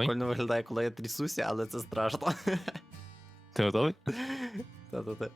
Готовий? Прикольно виглядає, коли я трясуся, але це страшно. Ти готовий? Та-та-та.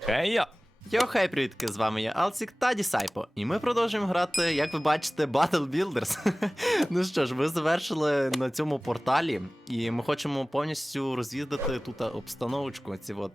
Хей-я! Йо, хай, привітки, з вами я Алцік та Дісайпо, і ми продовжуємо грати, як ви бачите, Battle Builders. ну що ж, ви завершили на цьому порталі, і ми хочемо повністю розвідати тут обстановочку, ці от,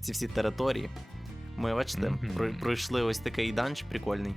ці всі території. Ми, бачите, Мгм. про- пройшли ось такий данж прикольний.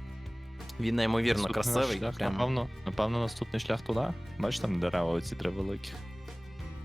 Він неймовірно Наступний красивий. Шлях, Прям... напевно, напевно, наступний шлях туди. Бачиш там дерева оці три великі.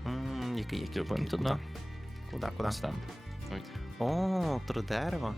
М, Який, який, туди. Куди? Куди, куди? Ось там. О, три дерева.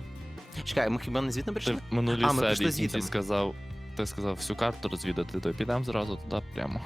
Чекай, ми хіба не звідти Ти прийшли? в минулій А, ми прийшли серії звідти. ти сказав, ти сказав всю карту розвідати, то підемо зразу туди прямо.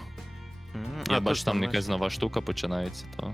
М, Я а, бачу, точно, там ми- якась нова штука починається, то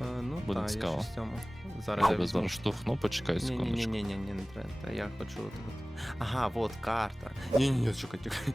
Е, Ну, Буде та, я цікаво. щось в цьому. я Зараз я візьму. зараз штовхну, почекай Ні, ні, ні, секундочку. ні, ні, ні, не треба. Та Я хочу от, от. Ага, вот карта. Ні, ні, ні, чекай, чекай.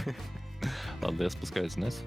Але я спускаюсь вниз.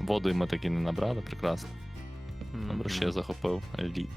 Воду ми таки не набрали, прекрасно. Добре, що я захопив лід.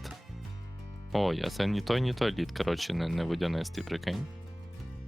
Ой, а це ні той, ні той лід, коротше, не, не водянистий, прикинь.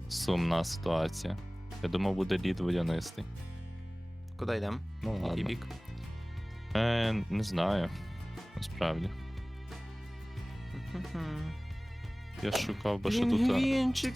Сумна ситуація. Я думав, буде лід водянистий. Куди йдемо? Ну Який бік? Е, не знаю. Насправді. Я шукав би ще тут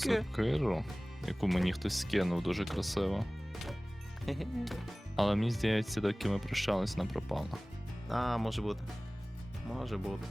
сокиру, яку мені хтось скинув дуже красиво. Але мені здається, доки ми прощались, вона пропала. А, може бути. Може бути.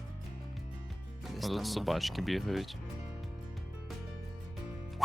Десь тут собачки бігають.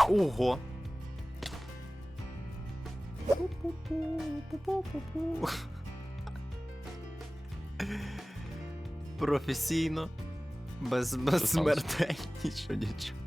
Ого! Професійно. Без, без смертей. Нічого, нічого.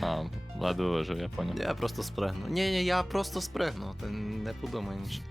А, ладно, вижив, я поняв. Я просто спригну. Ні, ні, я просто спригну. Ти не подумай нічого.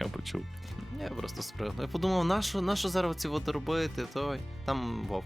Я почув. Я просто спригну. Я подумав, нащо, нащо зараз ці води робити, той. Там вовк.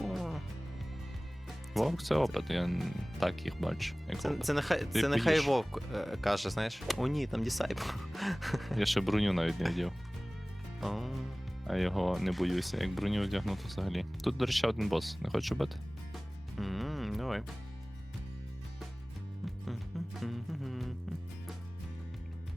О, Вовк це опит, я н- так їх бачу. Як Це, опит. це нехай, Ти це нехай вовк е, каже, знаєш. О, ні, там дісайп. Я ще броню навіть не вдів, О, а його не боюся. Як броню вдягну, то взагалі. Тут, до речі, один бос. Не хочу бити? м, Давай.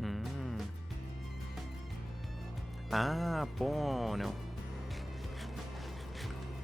М. А, понял.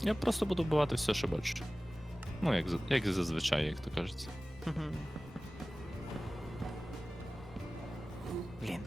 Я просто буду вбивати все, що бачу. Ну, як, як зазвичай, як то кажеться. Блін.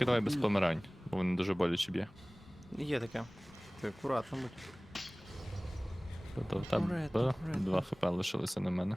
Тільки давай без помирань, бо вони дуже боляче б'є. Є таке. Ти акуратно будь. Тобто в тебе Акуратно, акуратно. 2 хп лишилося на мене.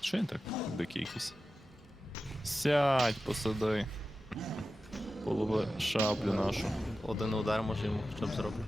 Що він так дикий якийсь? Сядь, посади. Полови шаблю нашу. Один удар може йому щоб зроблю.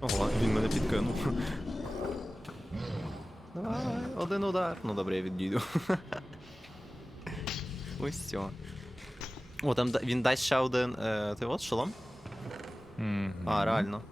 Ого, він мене підкинув. Давай, один удар. Ну добре, я відійду. Ось все. О, там да- він дасть ще один. Е, ти от шолом? Мгм. А, реально.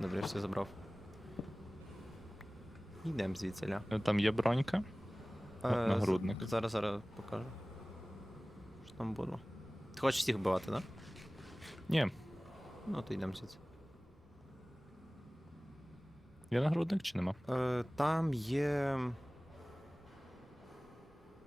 Добре, я все забрав. Йдемо звідси, ля. Е, Там є бронька. Е, нагрудник. з- Зараз, зараз покажу. Що там було. Ти хочеш всіх вбивати, так? Да? Ні, Ну, то йдемо звідси. Є нагрудник чи нема? Е, там є.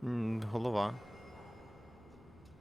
м, Голова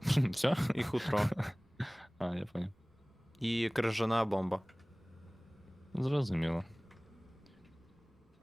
Все? і хутро. А, я поняв. і крижана бомба. Зрозуміло.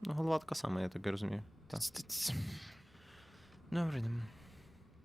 Ну, голова така сама, я так і розумію. Так. Тць-тць. Добре, йдемо.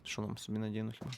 Шолом собі надіну хіба.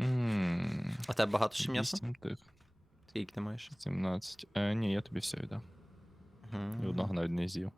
М, А тебе багато ще м'яса? вісім тих, Скільки ти маєш? 17. Е, ні, я тобі все віддав. І одного навіть не з'їв.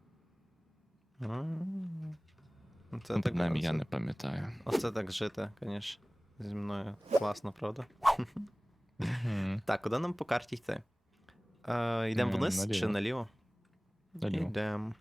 М. Ну, Це Ну, так, принаймні, я оце- не пам'ятаю. Оце так жити, звісно. Зі мною класно, правда? Мгм. Так, куди нам по карті йти? Е, йдемо Е, вниз чи наліво. наліво? Наліво. Йдемо.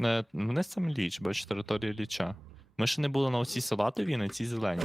Е, Мене сам ліч, бач, територія ліча. Ми ще не були на оцій салатовій, на цій зеленій.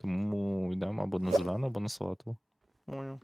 Тому йдемо або на зелену, або на салатову. Понял.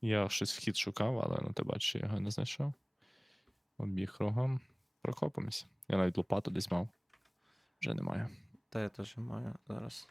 Я щось вхід шукав, але ти бачиш, я його не знайшов. Обіг кругом. Прокопимось. Я навіть лопату десь мав. Вже немає. Та я теж маю зараз.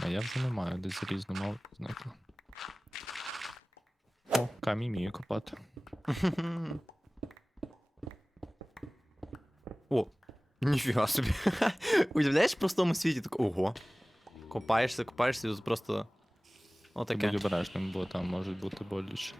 А я вже не маю, десь залізну мав зникла. О, камінь вміє копати. О, ніфіга собі. Уявляєш в простому світі так. Ого. Копаєшся, копаєшся, і просто. Отаке. будь обережним, бо там можуть бути боляче.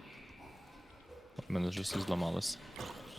У мене вже все зламалося.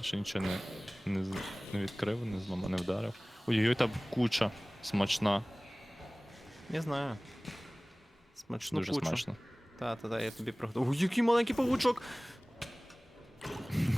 Ще нічого не, не, не відкрив, не зламав, не вдарив. Ой-ой-ой, там куча смачна. Не знаю. Смачну Дуже кучу. смачно. Та, та, та, я тобі приготував. Ой, який маленький павучок!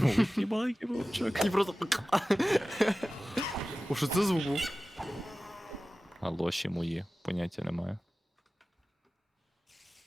Ой, який маленький вовчок. І просто. О, що це звук був? А лоші мої, поняття немає.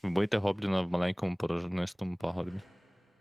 Вбийте гобліна в маленькому порожнистому пагорбі.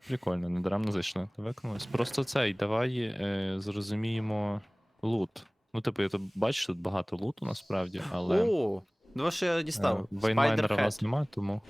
Прикольно, недаремно зайшли. Виконалось. Просто цей, давай е, зрозуміємо лут. Ну, типу, я тут бачу, тут багато луту насправді, але. О, два ще я дістав. Е, у Spider-Head. вас нема, тому.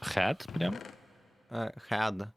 Хед прям? Head.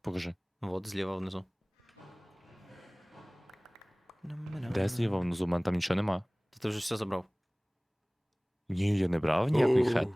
Покажи. Вот, зліва внизу. Де зліва внизу? У мене там нічого нема. Та ти вже все забрав. Ні, я не брав ніякий хед.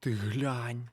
Ти глянь.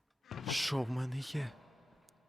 Що в мене є?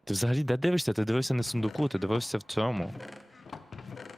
Ти взагалі де дивишся? Ти дивився не сундуку, ти дивився в цьому.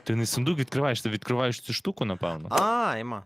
Ти не сундук відкриваєш, ти відкриваєш цю штуку, напевно. А, Ема.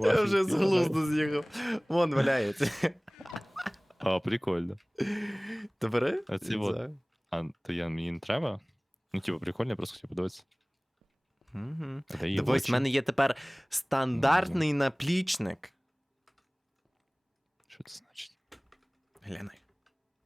Я вже з глузду з'їхав. Вон валяється. А, прикольно. Ти бери? А ці Не от. А то я мені не треба? Ну, типу, прикольно, я просто хотів подивитися. Мгм. А де її Дивись, очі? в мене є тепер стандартний наплічник. Що це значить? Глянь.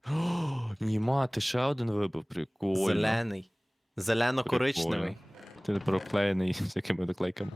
О, Німа, ти ще один вибив, прикольно. Зелений. Зелено-коричневий. Ти проклеєний всякими доклейками.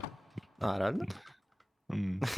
А, реально? М.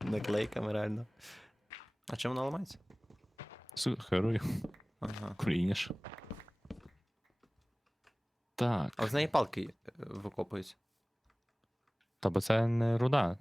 Наклейками, реально. А чому вона ламається? Сухарую, Ага. курініш. Так. А з неї палки е, викопуються. Та бо це не руда,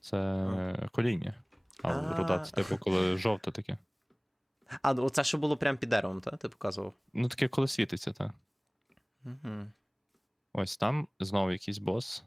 це коління. А А. руда це типу, коли жовте таке. А, оце що було прямо під деревом, так? Ти показував. Ну таке, коли світиться, так. Угу. Ось там знову якийсь бос.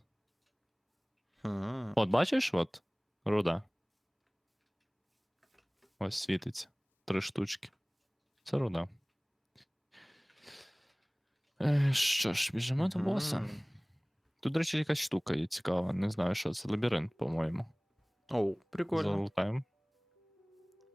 От бачиш, от руда. Ось світиться. Три штучки. Це руда. Е, що ж, біжимо до боса. Тут, до речі, якась штука є цікава. Не знаю, що це лабіринт, по-моєму. Оу, прикольно. Залутаємо.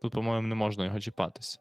Тут, по-моєму, не можна його чіпатись.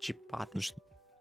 Чіпати. Тут ж-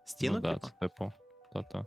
Стіну, ну, да, типа? це, типу. Та-та.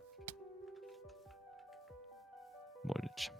Боляче.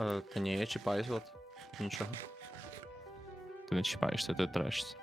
Е, Та ні, я чіпаюсь, от. Нічого. Ти не чіпаєшся, ти трешся.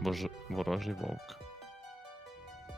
Боже, ворожий вовк.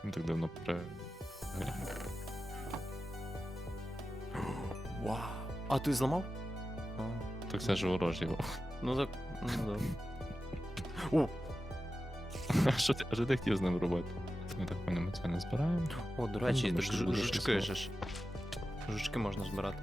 Він так давно при. Вау. А ти зламав? Так це ж ворожий ну так. Ну, добре. О, А що ти, а що ти хотів з ним робити? Ми так поняли, ми це не збираємо. О, до речі, думаю, так що жу- буде жучки же ж. Жучки можна збирати.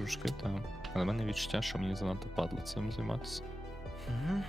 Жушки, так. Але в мене відчуття, що мені занадто падло цим займатися.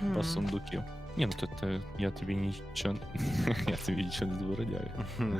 Без сундуків. Ні, ну то ти, я тобі нічого. я тобі нічого не забороняю.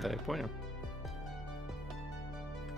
Та я понял.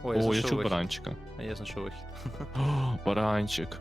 О, О, я знайшов чув вихід. баранчика. А я знайшов вихід. О, баранчик.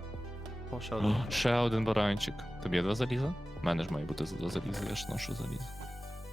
О, ще один. Ще один баранчик. Тобі є два заліза? У мене ж має бути два заліза, я ж ношу заліз.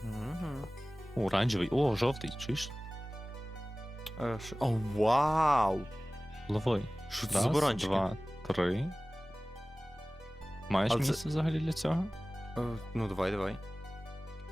Мгм. О, оранжевий. О, жовтий, чуєш? Е, що- О, вау! Лови. Що це Раз, за баранчики? два, три. Маєш А це- місце взагалі для цього? Е, Ну, давай, давай.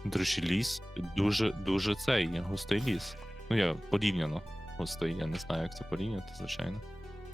До речі, ліс дуже, дуже цей густий ліс. Ну, я порівняно густий, я не знаю, як це порівняти, звичайно.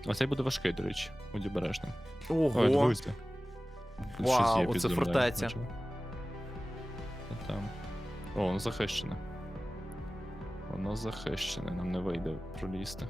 Оцей буде важкий, до речі, будь обережним. Ой, Ого! дивися. Тут щось Вау, оце землею, фортеця. бачив? Та Там. О, воно захищене. Воно захищене, нам не вийде пролізти.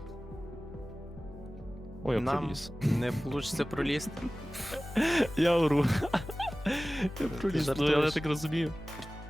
Ой, я Нам проліз. Не вийде пролізти. Я ору. Я проліз, ну я так розумію.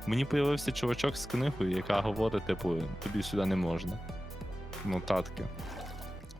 Мені появився чувачок з книгою, яка говорить, типу, тобі сюди не можна. Нотатки.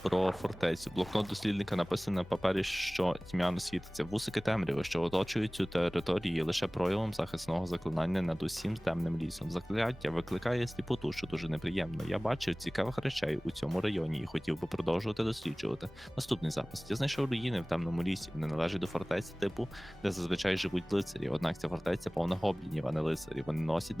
Про фортецю. Блокнот дослідника написано на папері, що тьмяно світиться. Вусики темряви, що оточують цю територію, лише проявом захисного заклинання над усім темним лісом. Закляття викликає сліпоту, що дуже неприємно. Я бачив цікавих речей у цьому районі і хотів би продовжувати досліджувати. Наступний запис. Я знайшов руїни в темному лісі. Вони належать до фортеці типу, де зазвичай живуть лицарі. Однак ця фортеця повна гоблінів, а не лицарів. Вони носять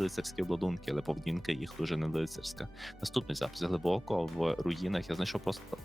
лицарські обладунки, але поведінка їх дуже не лицарська. Наступний запис глибоко в руїнах я знайшов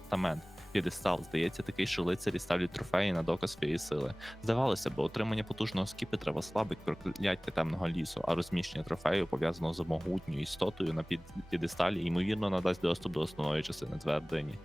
постамент. П'єдестал, здається, такий, що лицарі ставлять трофеї на доказ своєї сили. Здавалося б, отримання потужного скіпетра слабить прокляття темного лісу, а розміщення трофею пов'язано з могутньою істотою на п'єдесталі, ймовірно, надасть доступ до основної частини твердині.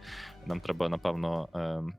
Нам треба, напевно, ем,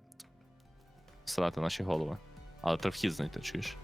срати наші голови. Але треба вхід знайти, чуєш?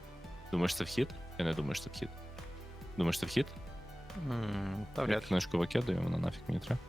Думаєш, це вхід? Я не думаю, що це вхід. Думаєш, це вхід? М, Та Я вряд. ли. книжку викидаю, вона нафіг мені треба.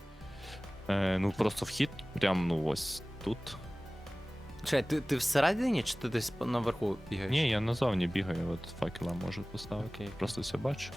Е, ну просто вхід, прям ну ось тут. Чекай, ти, ти всередині чи ти десь наверху бігаєш? Ні, я назовні бігаю, от факела можу поставити. Окей. Просто все бачу.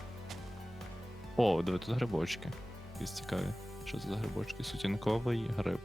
О, диви, тут грибочки. Якісь цікаві. Що це за грибочки? Сутінковий гриб.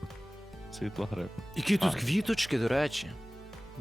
Світлогриб. Які тут А. квіточки, до речі.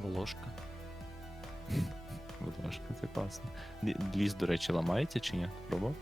Волошка. Будь ласка, це класно. Лі- Ліс, до речі, ламається чи ні? Пробував?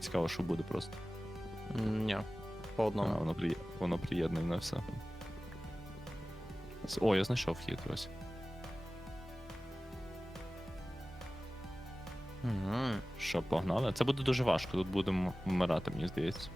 Цікаво, що буде просто. М, Ні. По А, воно, приє... воно приєднане все. О, я знайшов вхід ось. Мгм. Що, погнали? Це буде дуже важко, тут будемо вмирати, мені здається.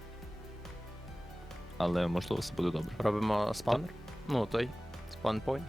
Але можливо все буде добре. Робимо спанер. Ну, той. Спанпойнт.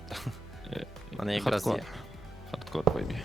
У мене якраз є. Хардкор, бейбі.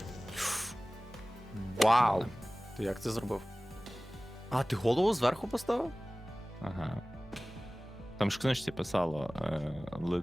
Вау! Ти як це зробив? А, ти голову зверху поставив? Ага. Там ж книжці писало, е,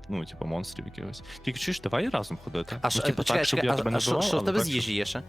ну, типу, монстрів якихось. Тільки чуєш, давай разом ходити. А ну, що, типу, почекай, так, щоб я тебе не що, що в тебе з їжі є ще?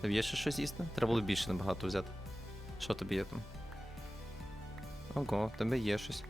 Тобі є ще щось їсти? Треба було більше набагато взяти. Що тобі є там? Ого, в тебе є щось.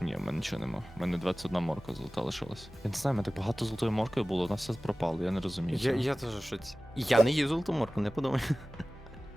Ні, в мене нічого нема. У мене 21 морка золота лишилась. Я не знаю, мене так багато золотої моркви було, вона все пропало, я не розумію. Я, я теж шоці. Я не їв золоту морку, не подумай.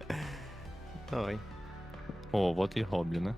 Давай. О, от і гобліни.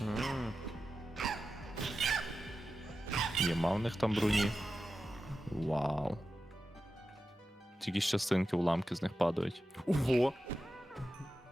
М. Єма в них там бруні. Вау. Тільки з частинки уламки з них падають. Ого!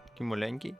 Такий маленький.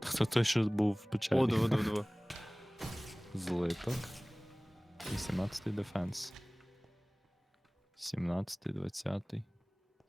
Хто той, що був в печері? О, диви, диви, диви. Злиток. 18 дефенс. 17-й, 20-й.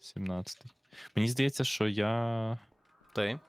17-й. Мені здається, що я Ти?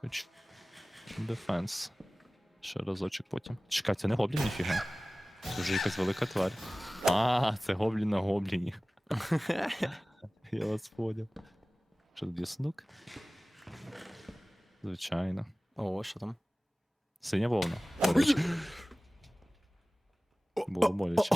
дефенс. Ще разочок потім. Чекай, це не гоблін, ніфіга. Це вже якась велика тварь. А, це гоблін на гобліні. Я вас поняв. Що тут є сундук? Звичайно. О, що там? Синя вовна. Було боляче.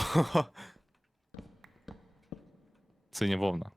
Синя вовна.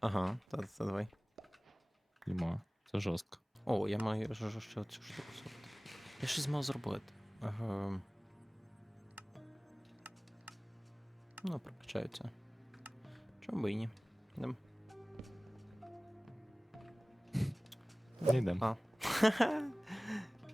Ага, та, та давай. Йма. Це жорстко. О, я маю що, що, що цю штуку. Я щось мав зробити. Ага. Ну, прокачаються. Чому би і ні? Йдем. Не йдемо. А.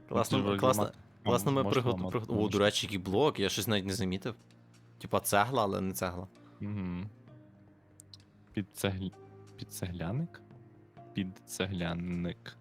Класно, класно, класно ми приготували. О, до речі, який блок, я щось навіть не замітив. Типа цегла, але не цегла. Угу. Під цегл... Під цегляник? Під цегляник.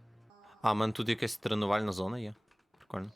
А, в мене тут якась тренувальна зона є. Прикольно.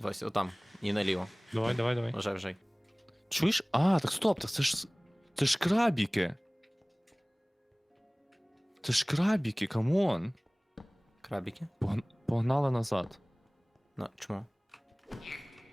Давай, отам. І наліво. Давай, давай, давай. Вважай, вважай. Чуєш? А, так стоп, так це ж. Це ж крабіки. Це ж крабіки, камон. Крабіки. Погн- Погнали назад. На, чому?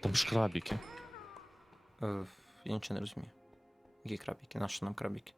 Там ж крабіки. Е, я нічого не розумію. Які крабіки? Нащо нам крабіки?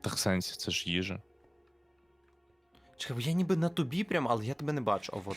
Так в сенсі, це ж їжа. Чекай, бо я ніби на тобі прям, але я тебе не бачу. А от.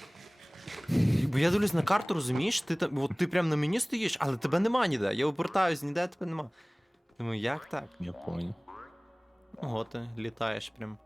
Бо я дивлюсь на карту, розумієш? Ти там, от ти прям на мені стоїш, але тебе нема ніде. Я обертаюсь, ніде тебе нема. Думаю, як так? Я понял. Ого, ти літаєш прям.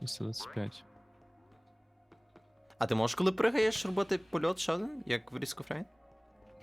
225. А ти можеш, коли пригаєш, робити польот ще один, як в Risk of Rain?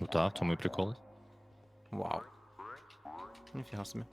Ну так, то ми приколи. Вау. Ніфіга собі.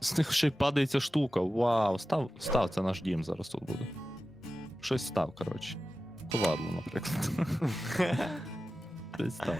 З них ще й падає ця штука. Вау, став, став, це наш дім зараз тут буде. Щось став, коротше. Ковадло, наприклад. Щось став.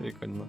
Прикольно.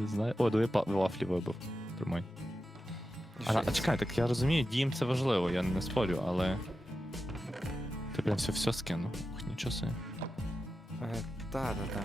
Не знаю. О, диви па- вафлі вибив. Тримай. А, а чекай, так я розумію, дім це важливо, я не спорю, але. Ти прям все, все скинув. Ох, нічого собі. Е, Та, та, та.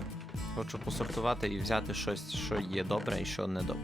Хочу посортувати і взяти щось, що є добре і що не добре.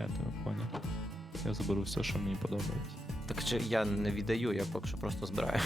Я тебе поняв. Я заберу все, що мені подобається. Так чи я не віддаю, я поки що просто збираю.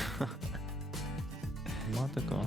Нема такого.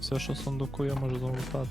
Все, що в сундуку, я можу залутати.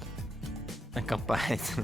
Капець.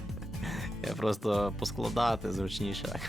Я просто поскладати зручніше.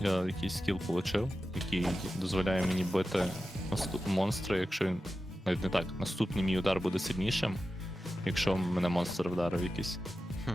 Я якийсь скіл отримав, який дозволяє мені бити наступ... монстра, якщо він. Навіть не так, наступний мій удар буде сильнішим, якщо мене монстр вдарив якийсь. Хм.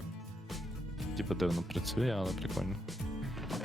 Типа дивно працює, але прикольно.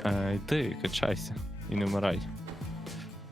Е, йди, качайся і не вмирай.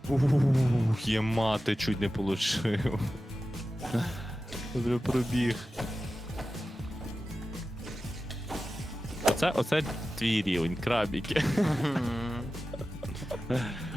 Ух, єма, ти чуть не получив. Добре пробіг. Оце, оце твій рівень, крабіки.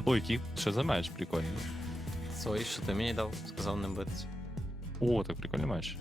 Ой, який що за меч прикольний. Сой, що ти мені дав? Сказав не битися. О, так прикольний меч.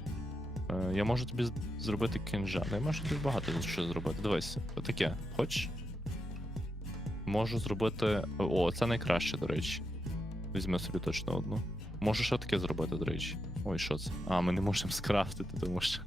Е, я можу тобі зробити кинжа. Ну, я можу тобі багато що зробити. Дивись, отаке. Хочеш? Можу зробити. О, це найкраще, до речі. Візьми собі точно одну. Можу ще таке зробити, до речі. Ой, що це? А, ми не можемо скрафтити, тому що.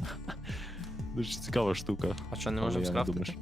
Дуже цікава штука. А що не можемо я не скрафтити?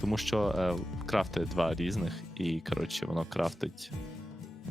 Тому що е, крафтить два різних, і коротше воно крафтить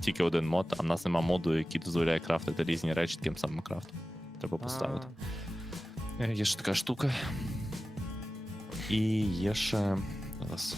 тільки один мод, а в нас нема моду, який дозволяє крафтити різні речі таким самим крафтом. Треба поставити. Е, Є ще така штука. І є ще. Зараз.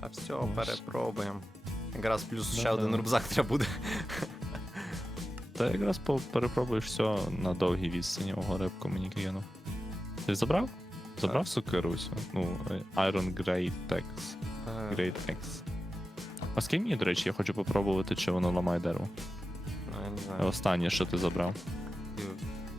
А, все, Ось. перепробуємо. Якраз плюс ще Да-да. один рюкзак треба буде. Та якраз по- перепробуєш все на довгій відстані. Ого, рибку мені кинув. Ти забрав? Забрав сокиру всю? Ну, е, Iron Great X. Е, Great X. А скинь мені, до речі, я хочу попробувати, чи воно ламає дерево. Ну, я не знаю. Останнє, що ти забрав.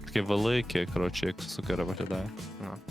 Таке велике, коротше, як сокира виглядає. Ну.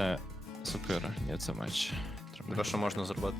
Це сокира? Ні, це меч. Треба Тебе що можна зробити?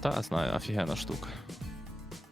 Та знаю, офігенна штука.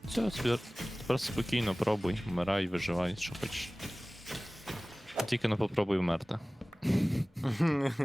Все, тепер, тепер спокійно пробуй, вмирай, виживай, що хочеш. Тільки не попробуй вмерти.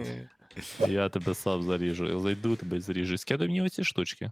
Я тебе сам заріжу. Я зайду тебе заріжу. Скидай мені оці штучки.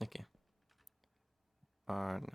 Які? А, ні.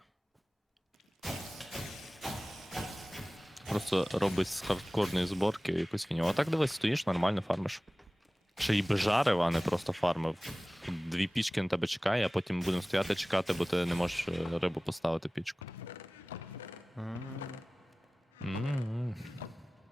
Просто робить з хардкорної зборки якусь фіню. А так дивись, стоїш, нормально фармиш. Ще й би жарив, а не просто фармив. Дві пічки на тебе чекає, а потім будемо стояти чекати, бо ти не можеш е, рибу поставити пічку. М.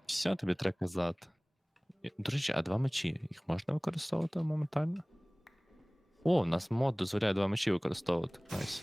Все тобі треба казати. До речі, а два мечі, їх можна використовувати моментально? О, у нас мод дозволяє два мечі використовувати. Найс.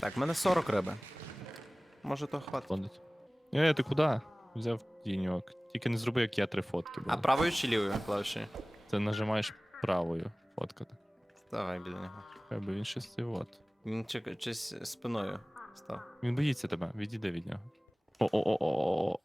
Так, в мене 40 риби. Може то хватить. Е, ти куди? Взяв тіньок. Тільки не зроби, як я три фотки. А Було. правою чи лівою клавіші? Ти нажимаєш правою фоткати. Давай біля нього. Треба він щось цей от. Він щось спиною став. Він боїться тебе, відійди від нього. О-о-о-о-о.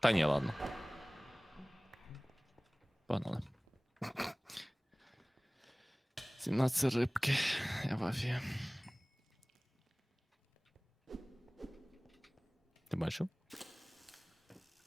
Та ні, ладно. Погнали. 17 рибки. Я в афі. Ти бачив?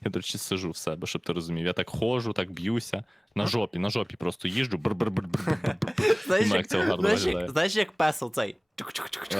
Я, до речі, сижу в себе, щоб ти розумів. Я так ходжу, так б'юся. На жопі, на жопі просто їжджу. Знаєш, як це гарно виглядає. знаєш, як песел цей.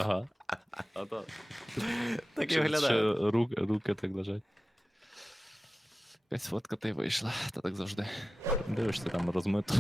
Ага. Так і виглядає. руки так лежать. Якась фотка та й вийшла, та так завжди. Дивишся там розмито.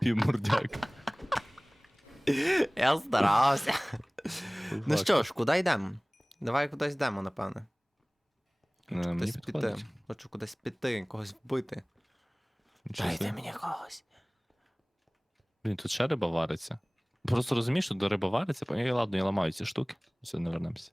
Півмурдяк. Я старався. Ну що ж, куди йдемо? Давай кудись йдемо, напевне. Е, Хочу Мені кудись піти. Хочу кудись піти, когось вбити. Нічого Дайте собі. мені когось. Блін, тут ще риба вариться. Просто розумієш, що до риба вариться, бо я ладно, я ламаю ці штуки. Все, не вернемося.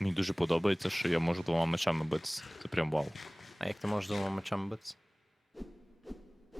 Мені дуже подобається, що я можу двома мечами битися. Це прям вау. А як ти можеш двома мечами битися?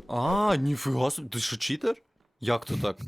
А, ніфіга собі, ти що читер? Як то так?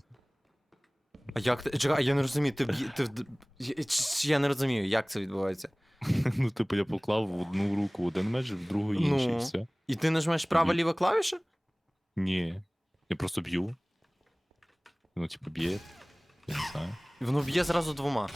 А як ти. Чекай, я не розумію, ти б'є. Ти... вд- Я, ч- я не розумію, як це відбувається. Ну, типу, я поклав в одну руку один меч, в другу інший, і Ну. все. І ти нажмеш права-ліва клавіша? Ні. Я просто б'ю. Ну, типу, б'є. Я не знаю. І воно б'є зразу двома.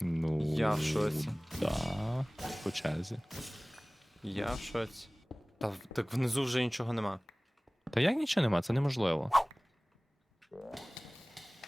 Ну. Я в шоці. Да. По черзі. Я в шоці. Та в- так внизу вже нічого нема. Та як нічого нема, це неможливо.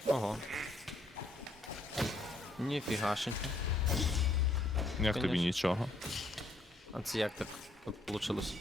Ого. Ніфігашенька. Як тобі Конечно. нічого? А це як так так получилось?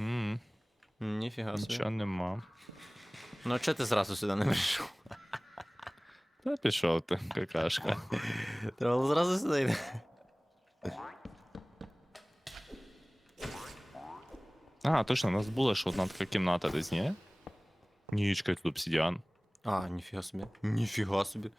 м Ніфіга собі. Нічого нема. Ну а чого ти зразу сюди не прийшов? Та пішов ти, какашка. Треба було зразу сюди йти. А, точно, у нас була ж одна така кімната десь, ні? Ні, чекай, тут обсидіан. А, ніфіга собі. Ніфіга собі.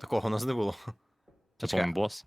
Такого у нас не було. Це, Чекай. по-моєму, бос.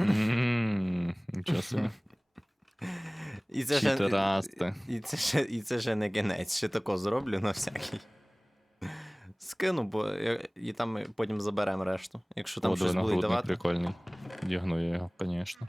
М, Нічого собі. І це ще, Читерасти. і, це ще, і це ще не кінець, ще тако зроблю на всякий. Скину, бо я- і там ми потім заберемо решту. Якщо там О, щось буде нагрудник давати. прикольний. Дягну я його, звісно.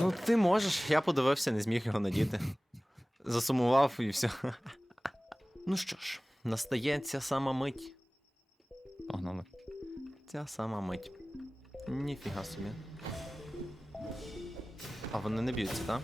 Ну, ти можеш, я подивився, не зміг його надіти. Засумував і все. Ну що ж, настає ця сама мить. Погнали. Ця сама мить. Ніфіга собі. А вони не б'ються, так?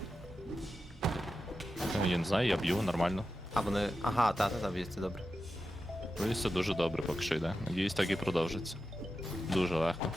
Е, Я не знаю, я б'ю нормально. А вони. Ага, та, та, та, б'ються, добре. Боюсь, дуже добре поки що йде. Надіюсь, так і продовжиться. Дуже легко.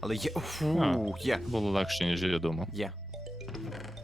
Але є. Фу, є. Було легше, ніж я думав. Є.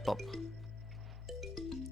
Топ.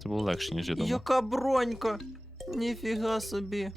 Це було легше, ніж я думав. Яка бронька! Ніфіга собі.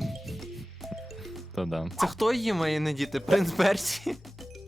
Та да. Це хто її має надіти? Принц Персі?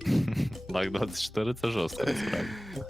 Лак 24 це жорстко, насправді.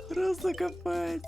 Просто капець.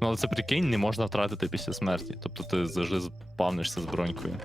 Ну, але це прикинь, не можна втратити після смерті. Тобто ти завжди спавнишся з бронькою.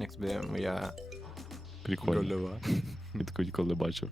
Як тобі моя Прикольно. таку ніколи не бачив.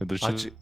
До речі, А, чи...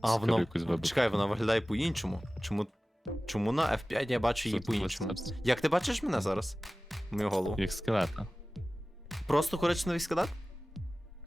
а воно. Чекай, вона виглядає по-іншому. Чому. Чому на F5 я бачу її по-іншому? Як ти бачиш мене зараз? Мою голову. Як скелета. Просто коричневий скелет?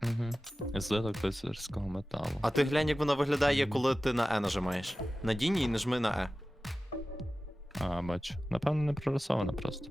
Угу. Злиток писарського металу. А ти глянь, як вона виглядає, коли ти на E нажимаєш. Надінь і нажми на E. А, бачу. Напевно, не прорисовано просто.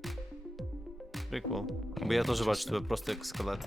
Прикол. Бо я теж бачу тебе просто як скелет.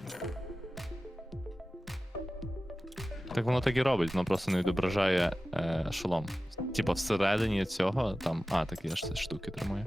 Так воно так і робить, воно просто не відображає е, шолом. Типа всередині цього там. А, так я ж ці штуки тримаю.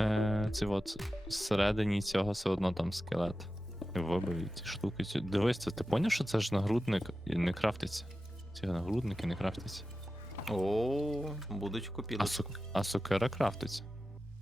Е, це от всередині цього все одно там скелет. Вибив ці штуки. Ці... Дивись, це, ти поняв, що це ж нагрудник і не крафтиться. Ці нагрудники не крафтяться. О, будуть купіли. А, су... а сокира крафтиться.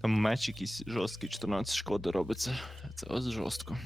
Там меч якийсь жорсткий, 14 шкоди робиться. Це ось жорстко.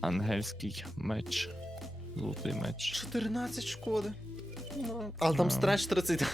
Ангельський меч. Золотий меч. 14 шкоди. Ну, але Ну. там стреч 30.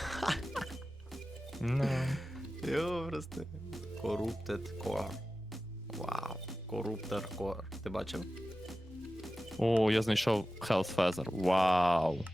Ну. Йо, просто. Corrupted Core. Вау. Corruptor Core. Ти бачив? О, я знайшов Health Feather. Вау.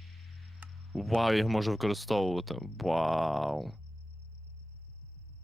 Вау, я його можу використовувати. Вау.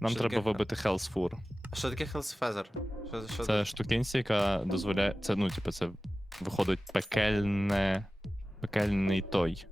Нам Що треба таке? вибити Health Fur. А що таке Health Feather? Що, що Це штукенція, яка дозволяє. Це, ну, типу, це виходить пекельне. Пекельний той.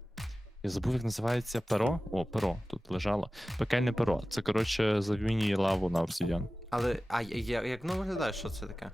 Я забув, як називається перо. О, перо тут лежало. Пекельне перо. Це, коротше, завінює лаву на обсидіан. Але, а я- як воно виглядає, що це таке?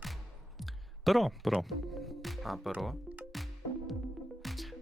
Перо, перо. А, перо.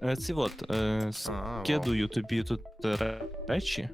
Е, ці от, е, скидую тобі тут е, речі.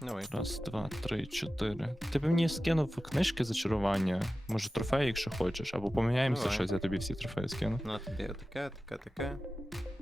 Давай. Раз, два, три, чотири. Ти б мені скинув книжки зачарування, може трофеї, якщо хочеш, або поміняємося Давай. щось, я тобі всі трофеї скину. На тобі таке, таке, таке.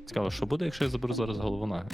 Цікаво, що буде, якщо я заберу зараз голову наги?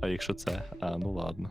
А якщо це? А, ну ладно.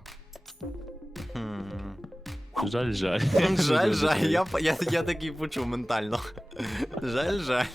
Хм. Жаль, жаль. Жаль, жаль, я, я, я такий почув ментально. Жаль, жаль.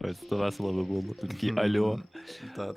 Ось це весело би було. Ти такий альо.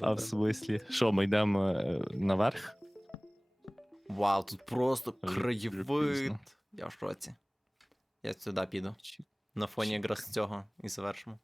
А в смислі? Що, ми йдемо е, наверх? Вау, тут просто вже краєвид. Я в шоці. Я сюди піду. На фоні якраз цього і завершимо.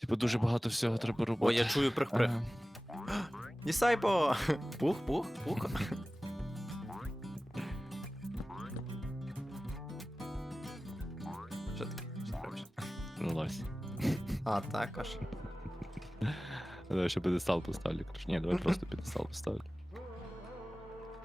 Типу дуже багато всього треба робити. О, я чую прих-прих. Ага. Дісайпо! Пух, пух, пух. Що таке? Що робиш? Ну, ось. А, так аж. Давай ще підестал поставлю. коротше. Ні, давай просто підестал поставлю.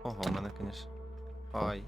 Ого, у мене, звісно. Ай.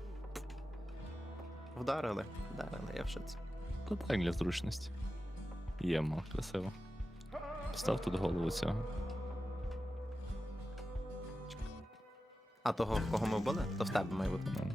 Вдарили, вдарили, я в шоці. Та так для зручності. Ємо, красиво. Постав тут голову цього. А того, кого ми вбили, то в тебе має бути. Ну.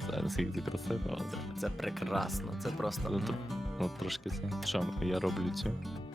Зараз їх це красиво, але. Це прекрасно, це просто. Ну, то- Ну трошки це. Що, я роблю цю.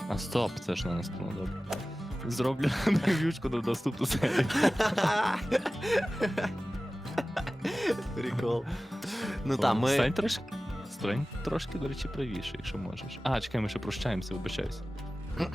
А стоп, це ж не наступно добре. Зроблю рев'ючку на наступну серію. Прикол. Ну так, ми. Стань трошки. Стань трошки, до речі, правіше, якщо можеш. А, чекай, ми ще прощаємося, вибачайся.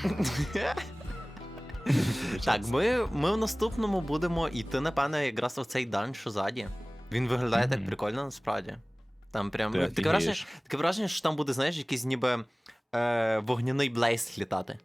Так, ми, ми в наступному будемо йти, напевно, якраз в цей дан, що ззаді. Він виглядає так прикольно насправді. Там прям. Ти Таке враження, офігієш. таке враження, що там буде, знаєш, якийсь ніби е, вогняний блейст літати.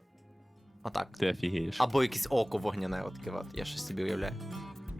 Отак. Ти офігієш. Або якесь око вогняне, от таке от. Я щось собі уявляю.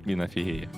Він офігіє.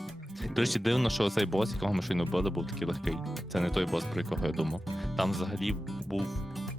До речі, дивно, що цей бос, якого ми щойно били, був такий легкий. Це не той бос, про якого я думав. Там взагалі був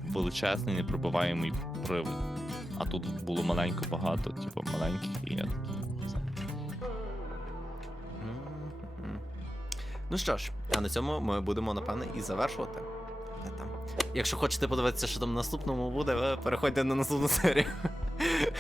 величезний непробиваємий привид. А тут було маленько багато, типу маленьких і я такий. Ну що ж, а на цьому ми будемо, напевне, і завершувати. Там? Якщо хочете подивитися, що там в наступному буде, ви переходьте на наступну серію.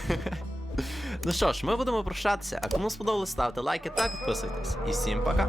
ну що ж, ми будемо прощатися. А кому сподобалось, ставте лайки та підписуйтесь. І всім пока.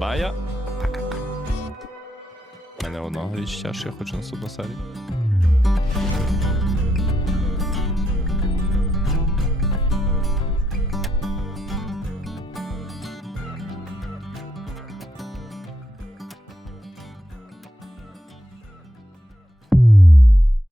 Бая! Пока. У мене одного що я хочу наступну серію.